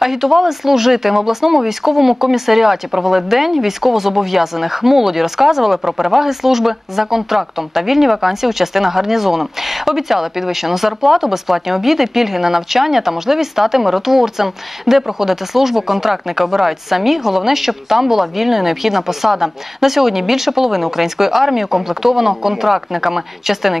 Агітували служити в обласному військовому комісаріаті. Провели день військовозобов'язаних. Молоді розказували про переваги служби за контрактом та вільні вакансії у частинах гарнізону. Обіцяли підвищену зарплату, безплатні обіди, пільги на навчання та можливість стати миротворцем. Де проходити службу, контрактники обирають самі. Головне, щоб там була вільна і необхідна посада. На сьогодні більше половини української армії укомплектовано контрактниками. Частини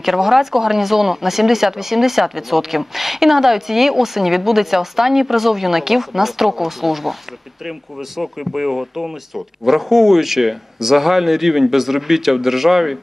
Кіровоградського гарнізону на 70-80%. І нагадаю, цієї осені відбудеться останній призов юнаків на строкову службу. за підтримку високої боєготовності. Враховуючи загальний рівень безробіття в державі,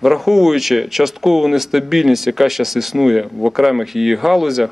враховуючи часткову нестабільність, яка зараз існує в окремих її галузях,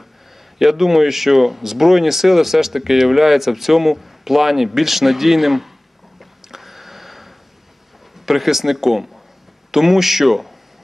я думаю, що Збройні сили все ж таки являються в цьому плані більш надійним прихисником. Тому що,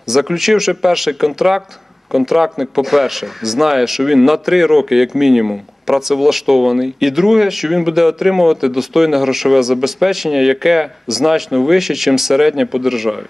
заключивши перший контракт, контрактник, по-перше, знає, що він на три роки, як мінімум, працевлаштований. І друге, що він буде отримувати достойне грошове забезпечення, яке значно вище, ніж середнє по державі.